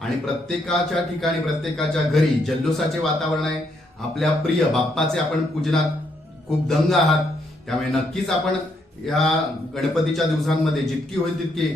आणि प्रत्येकाच्या ठिकाणी प्रत्येकाच्या घरी जल्लोषाचे वातावरण आहे. आपल्या प्रिय बाप्पाचे आपण पूजनात खूप दंग आहात. त्यामुळे नक्कीच आपण या गणपतीच्या दिवसांमध्ये जितकी होईल तितकी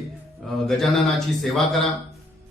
गजाननाची सेवा करा.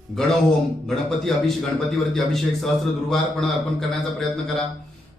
गणहोम गणपती अभिषेक गणपतीवरती अभिषेक सहस्र दुर्वारपण अर्पण करण्याचा प्रयत्न करा.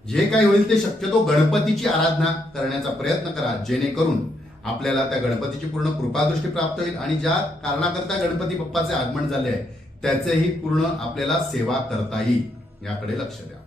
जे काही होईल ते शक्यतो गणपतीची आराधना करण्याचा प्रयत्न करा. जेणेकरून आपल्याला त्या गणपतीची पूर्ण कृपादृष्टी प्राप्त होईल आणि ज्या कारणाकरता गणपती बाप्पाचे आगमन झाले आहे त्याचेही पूर्ण आपल्याला सेवा करता येईल याकडे लक्ष द्या.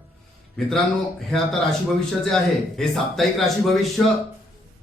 मित्रांनो हे आता राशी भविष्य जे आहे हे साप्ताहिक राशी भविष्य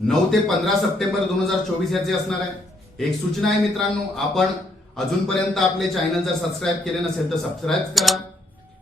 नऊ ते पंधरा सप्टेंबर दोन हजार चोवीस याचे असणार आहे. एक सूचना आहे मित्रांनो आपण अजूनपर्यंत आपले चॅनल जर सबस्क्राईब केले नसेल तर सबस्क्राईब करा.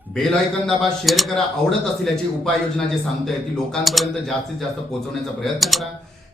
बेल आयकन दाबा शेअर करा. आवडत असल्याची उपाययोजना जे सांगता ती लोकांपर्यंत जास्तीत जास्त पोहोचवण्याचा प्रयत्न करा.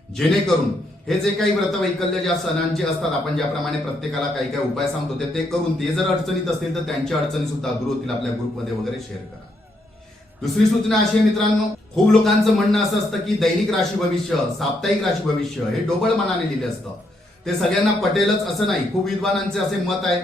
जेणेकरून हे जे काही व्रत वैकल्य ज्या सणांची असतात आपण ज्याप्रमाणे प्रत्येकाला काही काही उपाय सांगतो ते ते करून ते जर अडचणीत असतील तर त्यांच्या अडचणी सुद्धा दूर होतील. आपल्या ग्रुपमध्ये वगैरे शेअर करा. दुसरी सूचना अशी आहे मित्रांनो खूप लोकांचं म्हणणं असं असतं की दैनिक राशी भविष्य साप्ताहिक राशी भविष्य हे डोबळ मनाने लिहिले असतं. ते सगळ्यांना पटेलच असं नाही खूप विद्वानांचे असे मत आहे.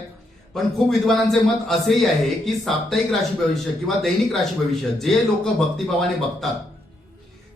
पण खूप विद्वानांचे मत असेही आहे की साप्ताहिक राशी भविष्य किंवा दैनिक राशी भविष्य जे लोक भक्तिभावाने बघतात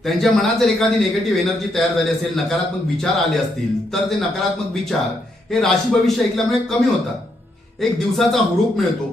त्यांच्या मनात जर एखादी निगेटिव्ह एनर्जी तयार झाली असेल नकारात्मक विचार आले असतील तर ते नकारात्मक विचार हे राशी भविष्य ऐकल्यामुळे कमी होतात. एक दिवसाचा हुरूप मिळतो.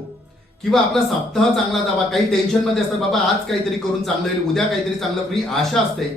किंवा आपला सप्ताह चांगला जावा काही टेन्शनमध्ये असतात बाबा आज काहीतरी करून चांगलं होईल उद्या काहीतरी चांगलं होईल आशा असते.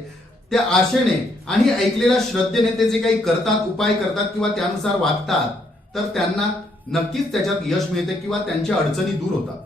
त्या आशेने आणि ऐकलेल्या श्रद्धेने ते जे काही करतात उपाय करतात किंवा त्यानुसार वागतात तर त्यांना नक्कीच त्याच्यात यश मिळते किंवा त्यांच्या अडचणी दूर होतात.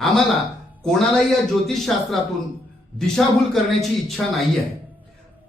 आम्हाला कोणालाही या ज्योतिषशास्त्रातून दिशाभूल करण्याची इच्छा नाही आहे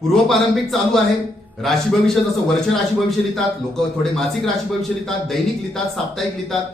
पूर्वपारंपरिक चालू आहे. राशी भविष्य जसं वर्ष राशी भविष्य लिहितात लोक थोडे मासिक राशी भविष्य लिहितात दैनिक लिहितात साप्ताहिक लिहितात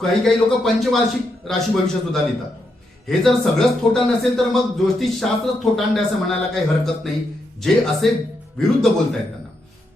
काही काही लोक पंचवार्षिक राशी भविष्य सुद्धा लिहितात. हे जर सगळंच थोटा नसेल तर मग ज्योतिषशास्त्र थोटांडे असं म्हणायला काही हरकत नाही. जे असे विरुद्ध बोलतायत त्यांना.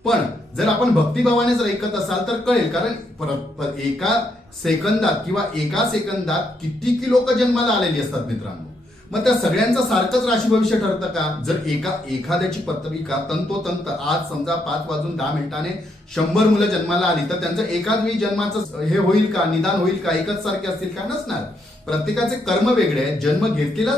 पण जर आपण भक्तिभावाने जर ऐकत असाल तर कळेल कारण पर- एका सेकंदात किंवा एका सेकंदात किती लोक जन्माला आलेली असतात मित्रांनो? मग त्या सगळ्यांचं सारखंच राशी भविष्य ठरतं का? जर एका एखाद्याची पत्रिका तंतोतंत आज समजा पाच वाजून दहा मिनिटाने शंभर मुलं जन्माला आली तर त्यांचं एकाच वेळी जन्माचं हे होईल का? निदान होईल का? एकच सारखे असतील का? नसणार. प्रत्येकाचे कर्म वेगळे आहेत. जन्म घेतलेला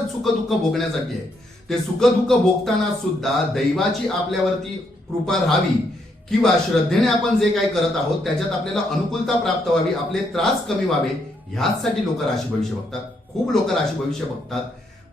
सुखदुःख भोगण्यासाठी आहे ते सुखदुःख भोगताना सुद्धा दैवाची आपल्यावरती कृपा राहावी किंवा श्रद्धेने आपण जे काही करत आहोत त्याच्यात आपल्याला अनुकूलता प्राप्त व्हावी आपले त्रास कमी व्हावे ह्याचसाठी लोक राशी भविष्य बघतात. खूप लोक राशी भविष्य बघतात.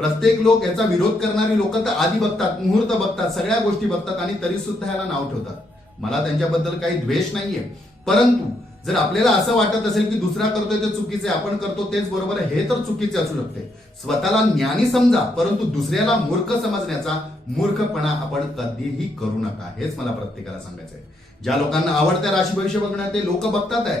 प्रत्येक लोक याचा विरोध करणारी लोक तर आधी बघतात मुहूर्त बघतात सगळ्या गोष्टी बघतात आणि तरी सुद्धा याला नाव ठेवतात. मला त्यांच्याबद्दल काही द्वेष नाहीये. परंतु जर आपल्याला असं वाटत असेल की दुसरा करतोय ते चुकीचे आपण करतो तेच बरोबर आहे हे तर चुकीचे असू शकते. स्वतःला ज्ञानी समजा परंतु दुसऱ्याला मूर्ख समजण्याचा मूर्खपणा आपण कधीही करू नका हेच मला प्रत्येकाला सांगायचं आहे ज्या लोकांना आवडत्या राशी भविष्य बघण्यात ते लोक बघतात आहे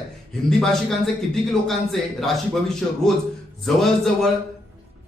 हिंदी भाषिकांचे किती लोकांचे राशी भविष्य रोज जवळजवळ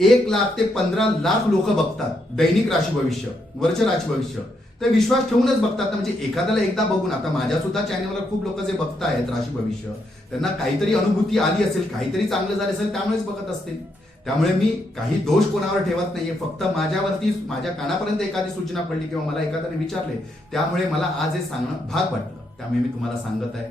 एक लाख ते पंधरा लाख लोक बघतात दैनिक राशी भविष्य वर्ष राशी भविष्य. ते विश्वास ठेवूनच बघतात ना म्हणजे एखाद्याला एकदा बघून आता माझ्या सुद्धा चॅनलवर खूप लोक जे बघतायत राशी भविष्य त्यांना काहीतरी अनुभूती आली असेल काहीतरी चांगलं झालं असेल त्यामुळेच बघत असतील. त्यामुळे मी काही दोष कोणावर ठेवत नाहीये फक्त माझ्यावरती माझ्या कानापर्यंत एखादी सूचना पडली किंवा मला एखाद्याने विचारले त्यामुळे मला आज हे सांगणं भाग वाटलं. त्यामुळे मी तुम्हाला सांगत आहे.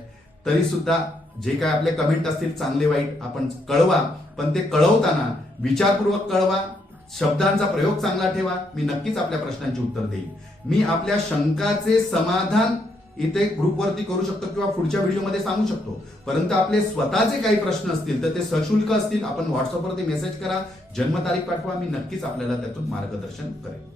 तरी सुद्धा जे काय आपले कमेंट असतील चांगले वाईट आपण कळवा. पण ते कळवताना विचारपूर्वक कळवा शब्दांचा प्रयोग चांगला ठेवा. मी नक्कीच आपल्या प्रश्नांची उत्तर देईल मी आपल्या शंकाचे समाधान इथे ग्रुपवरती करू शकतो किंवा पुढच्या व्हिडिओमध्ये सांगू शकतो. परंतु आपले स्वतःचे काही प्रश्न असतील तर ते सशुल्क असतील. आपण व्हॉट्सअपवरती मेसेज करा जन्मतारीख पाठवा. मी नक्कीच आपल्याला त्यातून मार्गदर्शन करेन.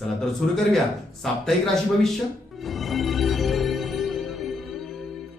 चला तर सुरू करूया. साप्ताहिक राशी भविष्य.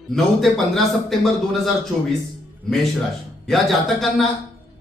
नऊ ते पंधरा सप्टेंबर दोन हजार चोवीस मेष राशी. या जातकांना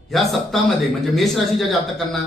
ह्या सप्तामध्ये म्हणजे मेष राशीच्या जातकांना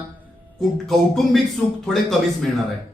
कौटुंबिक सुख थोडे कमीच मिळणार आहे.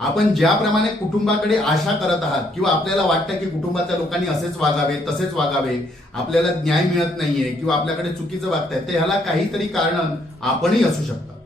आपण ज्याप्रमाणे कुटुंबाकडे आशा करत आहात किंवा आपल्याला वाटतं की कुटुंबाच्या लोकांनी असेच वागावे तसेच वागावे आपल्याला न्याय मिळत नाहीये किंवा आपल्याकडे चुकीचं वागताय ते ह्याला काहीतरी कारण आपणही असू शकतात.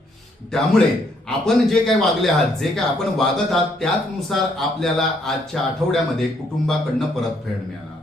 त्यामुळे आपण जे काही वागले आहात जे काही आपण वागत आहात त्याचनुसार आपल्याला आजच्या आठवड्यामध्ये कुटुंबाकडनं परतफेड मिळणार.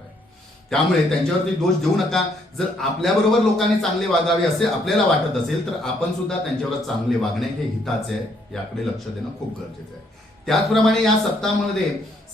त्यामुळे त्यांच्यावरती दोष देऊ नका. जर आपल्याबरोबर लोकांनी चांगले वागावे असे आपल्याला वाटत असेल तर आपण सुद्धा त्यांच्यावर चांगले वागणे हे हिताचे आहे याकडे लक्ष देणं खूप गरजेचं आहे. त्याचप्रमाणे या सप्ताहामध्ये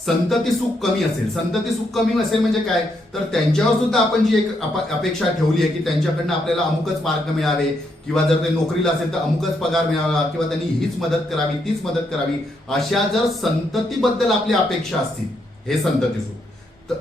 संतती सुख कमी असेल. संतती सुख कमी असेल म्हणजे काय? तर त्यांच्यावर सुद्धा आपण जी एक अपेक्षा ठेवली आहे की त्यांच्याकडनं आपल्याला अमुकच मार्ग मिळावे किंवा जर ते नोकरीला असेल तर अमुकच पगार मिळावा किंवा त्यांनी हीच मदत करावी तीच मदत करावी अशा जर संततीबद्दल आपली अपेक्षा असतील हे संतती सुख.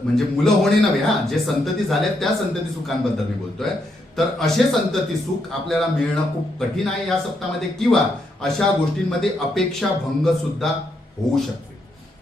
म्हणजे मुलं होणे नव्हे हा. जे संतती झाल्या त्या संतती सुखांबद्दल मी बोलतोय. तर असे संतती सुख आपल्याला मिळणं खूप कठीण आहे या सप्ताहामध्ये किंवा अशा गोष्टींमध्ये अपेक्षा भंग सुद्धा होऊ शकते.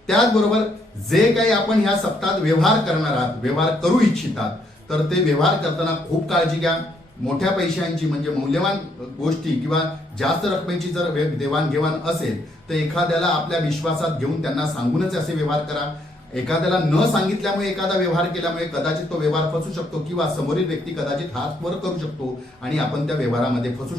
त्याचबरोबर जे काही आपण ह्या सप्ताहात व्यवहार करणार आहात व्यवहार करू इच्छितात तर ते व्यवहार करताना खूप काळजी घ्या. मोठ्या पैशांची म्हणजे मौल्यवान गोष्टी किंवा जास्त रकमेची जर देवाणघेवाण असेल तर एखाद्याला आपल्या विश्वासात घेऊन त्यांना सांगूनच असे व्यवहार करा. एखाद्याला न सांगितल्यामुळे एखादा व्यवहार केल्यामुळे कदाचित तो व्यवहार फसू शकतो किंवा समोरील व्यक्ती कदाचित हात वर करू शकतो आणि आपण त्या व्यवहारामध्ये फसू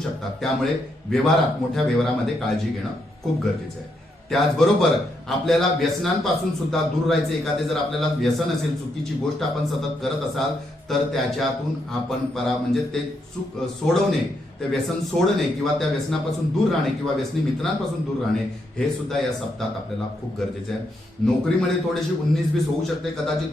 शकतात. त्यामुळे व्यवहारात मोठ्या व्यवहारामध्ये काळजी घेणं खूप गरजेचं आहे. त्याचबरोबर आपल्याला व्यसनांपासून सुद्धा दूर राहायचे एखादे जर आपल्याला व्यसन असेल चुकीची गोष्ट आपण सतत करत असाल तर त्याच्यातून आपण परा म्हणजे ते चूक सोडवणे ते व्यसन सोडणे किंवा त्या व्यसनापासून दूर राहणे किंवा व्यसनी मित्रांपासून दूर राहणे हे सुद्धा या सप्ताहात आपल्याला खूप गरजेचे आहे. नोकरीमध्ये थोडीशी उन्नीस बीस होऊ शकते कदाचित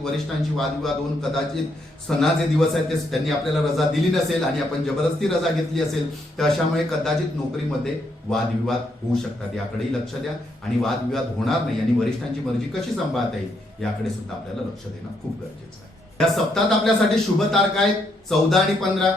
वरिष्ठांची वादविवाद होऊन कदाचित सणाचे दिवस आहेत ते त्यांनी आपल्याला रजा दिली नसेल आणि आपण जबरदस्ती रजा घेतली असेल तर अशामुळे कदाचित नोकरीमध्ये वादविवाद होऊ शकतात. याकडेही लक्ष द्या आणि वादविवाद होणार नाही आणि वरिष्ठांची मर्जी कशी सांभाळता येईल याकडे सुद्धा आपल्याला लक्ष देणं खूप गरजेचं आहे. या सप्ताहात आपल्यासाठी शुभ तारखा आहेत चौदा आणि पंधरा.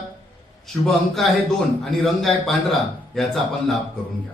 शुभ अंक आहे दोन आणि रंग आहे पांढरा याचा आपण लाभ करून घ्या.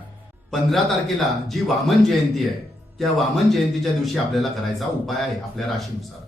पंधरा तारखेला जी वामन जयंती आहे त्या वामन जयंतीच्या दिवशी आपल्याला करायचा उपाय आहे आपल्या राशीनुसार.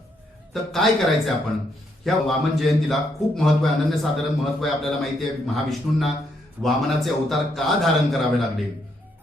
तर काय करायचं आपण? ह्या वामन जयंतीला खूप महत्त्व आहे अनन्यसाधारण महत्त्व आहे आपल्याला माहिती आहे. महाविष्णूंना वामनाचे अवतार का धारण करावे लागले?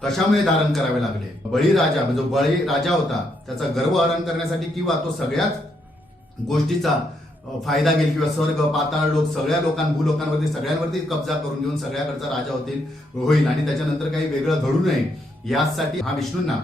कशामुळे धारण करावे लागले? बळीराजा म्हणजे जो बळी राजा होता त्याचा गर्व हरण करण्यासाठी किंवा तो सगळ्याच गोष्टीचा फायदा घेईल किंवा स्वर्ग पाताळ लोक सगळ्या लोकां भूलोकांवरती सगळ्यांवरती कब्जा करून घेऊन सगळ्याकडचा राजा होतील होईल. आणि त्याच्यानंतर काही वेगळं घडू नये यासाठी हा विष्णूंना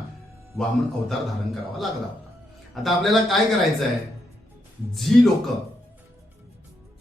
वामन अवतार धारण करावा लागला होता. आता आपल्याला काय करायचं आहे? जी लोक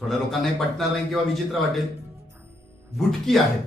थोड्या लोकांनाही पटणार नाही किंवा विचित्र वाटेल बुटकी आहेत.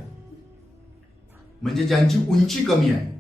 म्हणजे ज्यांची उंची कमी आहे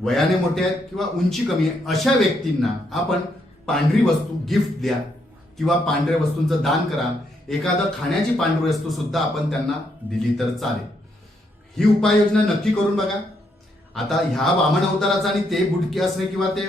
वयाने मोठे आहेत किंवा उंची कमी आहे अशा व्यक्तींना आपण पांढरी वस्तू गिफ्ट द्या. किंवा पांढऱ्या वस्तूंचं दान करा. एखादं खाण्याची पांढरी वस्तू सुद्धा आपण त्यांना दिली तर चालेल. ही उपाययोजना नक्की करून बघा. आता ह्या वामन अवताराचा आणि ते बुटके असणे किंवा ते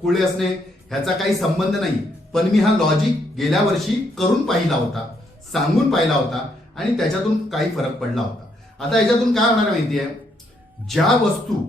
कुळे असणे ह्याचा काही संबंध नाही. पण मी हा लॉजिक गेल्या वर्षी करून पाहिला होता सांगून पाहिला होता आणि त्याच्यातून काही फरक पडला होता. आता याच्यातून काय होणार माहिती आहे ज्या वस्तू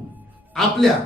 आपल्या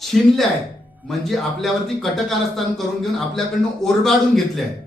छिनल्या आहेत म्हणजे आपल्यावरती कटकारस्थान करून घेऊन आपल्याकडनं ओरबाडून घेतले आहेत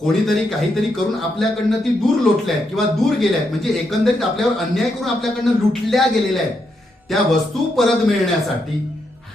कोणीतरी काहीतरी करून आपल्याकडनं ती दूर लोटल्या आहेत किंवा दूर गेल्या आहेत म्हणजे एकंदरीत आपल्यावर अन्याय करून आपल्याकडनं लुटल्या गेलेल्या आहेत त्या वस्तू परत मिळण्यासाठी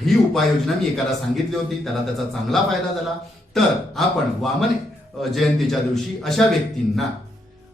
ही उपाययोजना मी एकाला सांगितली होती. त्याला त्याचा चांगला फायदा झाला. तर आपण वामन जयंतीच्या दिवशी अशा व्यक्तींना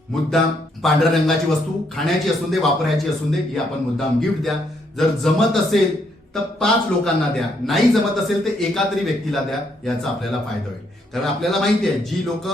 मुद्दाम पांढऱ्या रंगाची वस्तू खाण्याची असून दे वापरायची असून दे ही आपण मुद्दाम गिफ्ट द्या. जर जमत असेल तर पाच लोकांना द्या. नाही जमत असेल तर एका तरी व्यक्तीला द्या याचा आपल्याला फायदा होईल. कारण आपल्याला माहिती आहे जी लोक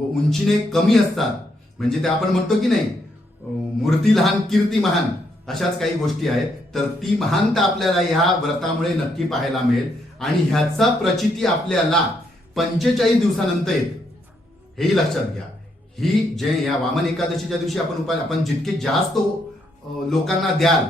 उंचीने कमी असतात म्हणजे ते आपण म्हणतो की नाही मूर्ती लहान कीर्ती महान अशाच काही गोष्टी आहेत. तर ती महानता आपल्याला ह्या व्रतामुळे नक्की पाहायला मिळेल. आणि ह्याचा प्रचिती आपल्याला पंचेचाळीस दिवसानंतर येत हेही लक्षात घ्या. ही जे या वामन एकादशीच्या दिवशी आपण उपाय आपण जितके जास्त लोकांना द्याल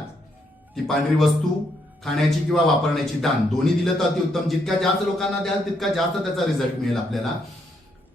ती पांढरी वस्तू खाण्याची किंवा वापरण्याची दान. दोन्ही दिलं तर अतिउत्तम. जितक्या जास्त लोकांना द्याल तितका जास्त त्याचा रिझल्ट मिळेल आपल्याला.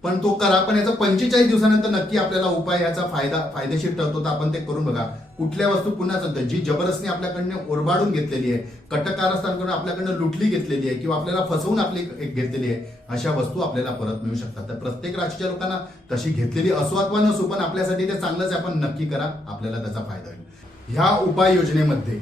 पण तो करा. पण याचा पंचेचाळीस दिवसानंतर नक्की आपल्याला उपाय याचा फायदा फायदेशीर ठरतो तर आपण ते करून बघा. कुठल्या वस्तू पुन्हा सध्या जी जबरदस्ती आपल्याकडनं ओरबाडून घेतलेली आहे कटकारस्थांकडून आपल्याकडनं लुटली घेतलेली आहे किंवा आपल्याला फसवून आपली एक घेतलेली आहे अशा वस्तू आपल्याला परत मिळू शकतात. तर प्रत्येक राशीच्या लोकांना तशी घेतलेली असो अथवा नसो पण आपल्यासाठी ते चांगलंच आहे, आपण नक्की करा. आपल्याला त्याचा फायदा होईल. ह्या उपाय योजनेमध्ये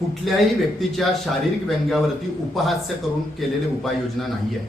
कुठल्याही व्यक्तीच्या शारीरिक व्यंग्यावरती उपहास्य करून केलेले उपाययोजना नाही आहे.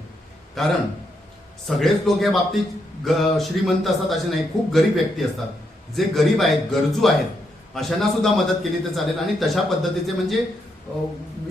कारण सगळेच लोक या बाबतीत ग- श्रीमंत असतात असे नाही. खूप गरीब व्यक्ती असतात. जे गरीब आहेत गरजू आहेत अशांना सुद्धा मदत केली तर चालेल. आणि तशा पद्धतीचे म्हणजे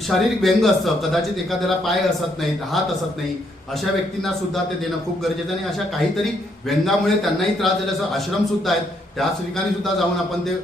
शारीरिक व्यंग असतं. कदाचित एखाद्याला पाय असत नाहीत हात असत नाही अशा व्यक्तींना सुद्धा ते देणं खूप गरजेचं आहे. आणि अशा काहीतरी व्यंगामुळे त्यांनाही त्रास झाल्याचं आश्रम सुद्धा आहेत त्याच ठिकाणी सुद्धा जाऊन आपण ते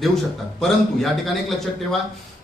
देऊ शकतात. परंतु या ठिकाणी एक लक्षात ठेवा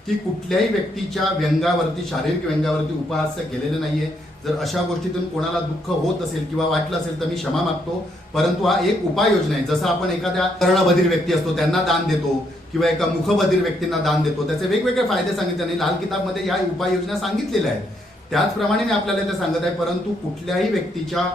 की कुठल्याही व्यक्तीच्या व्यंगावरती शारीरिक व्यंगावरती उपहास्य केलेले नाहीये. जर अशा गोष्टीतून कोणाला दुःख होत असेल किंवा वाटलं असेल तर मी क्षमा मागतो. परंतु हा एक उपाययोजना आहे. जसं आपण एखाद्या कर्णबधीर व्यक्ती असतो त्यांना दान देतो किंवा एका मुखबधीर व्यक्तींना दान देतो. त्याचे वेगवेगळे फायदे सांगितले आणि लाल किताबमध्ये या उपाययोजना सांगितलेल्या आहेत. त्याचप्रमाणे मी आपल्याला ते सांगत आहे परंतु कुठल्याही व्यक्तीच्या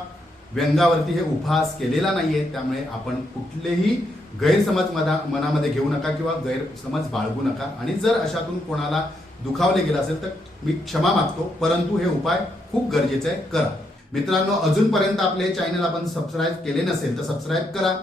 व्यंगावरती हे उपहास केलेला नाहीये. त्यामुळे आपण कुठलेही गैरसमज मना मनामध्ये घेऊ नका किंवा गैरसमज बाळगू नका. आणि जर अशातून कोणाला दुखावले गेलं असेल तर मी क्षमा मागतो परंतु हे उपाय खूप गरजेचे आहे. करा. मित्रांनो अजूनपर्यंत आपले चॅनल आपण सबस्क्राईब केले नसेल तर सबस्क्राईब करा.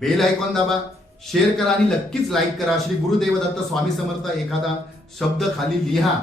बेल आयकॉन दाबा. शेअर करा आणि नक्कीच लाईक करा. श्री गुरुदेवदत्त स्वामी समर्थ एखादा शब्द खाली लिहा.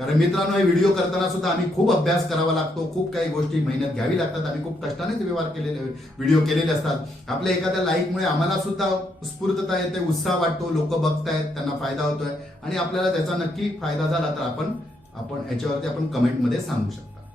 कारण मित्रांनो हे व्हिडिओ करताना सुद्धा आम्ही खूप अभ्यास करावा लागतो खूप काही गोष्टी मेहनत घ्यावी लागतात. आम्ही खूप कष्टाने व्यवहार केलेले व्हिडिओ केलेले असतात. आपल्या एखाद्या लाईकमुळे आम्हाला सुद्धा स्फूर्तता येते उत्साह वाटतो लोक बघतायत त्यांना फायदा होतोय. आणि आपल्याला त्याचा नक्की फायदा झाला तर आपण आपण याच्यावरती आपण कमेंटमध्ये सांगू शकता.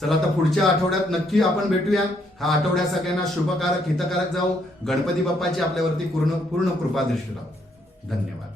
चला आता पुढच्या आठवड्यात नक्की आपण भेटूया. हा आठवड्या सगळ्यांना शुभकारक हितकारक जाऊ गणपती बाप्पाची आपल्यावरती पूर्ण पूर्ण कृपा दृष्टी राहू. धन्यवाद.